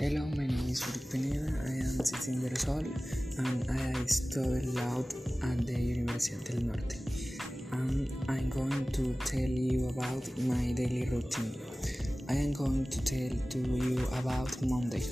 Hello, my name is Felipe Pineda. I am 16 years old and I study law at the Universidad del Norte. And I'm going to tell you about my daily routine. I am going to tell to you about Monday.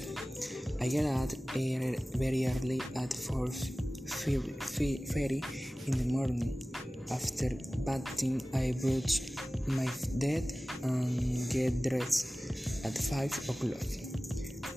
I get out very early at 4:30 in the morning. After bathing, I brush my teeth and get dressed at 5 o'clock.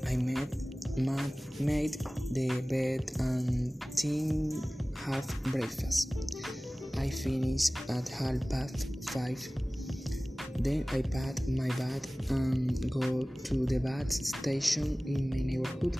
I made, made the bed and then have breakfast. I finish at half past five. Then I pack my bag and go to the bus station in my neighborhood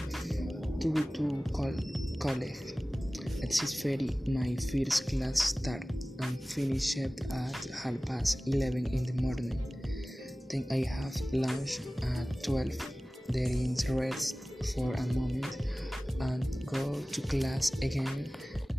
to go to college. At 6.30 my first class start and finish at half past 11 in the morning. Then I have lunch at 12 then rest for a moment and go to class again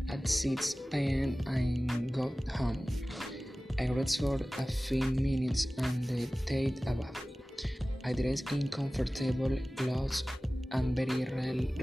at 6 pm and go home. I rest for a few minutes and the take a bath. I dress in comfortable clothes and very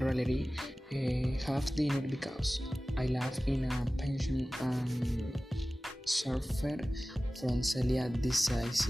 rarely uh, have dinner because I live in a pension and suffer from celiac disease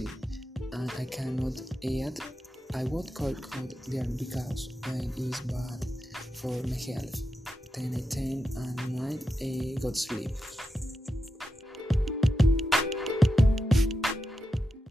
and I cannot eat I would call code there because it is bad for my health. Then I turn and night eh, a got sleep.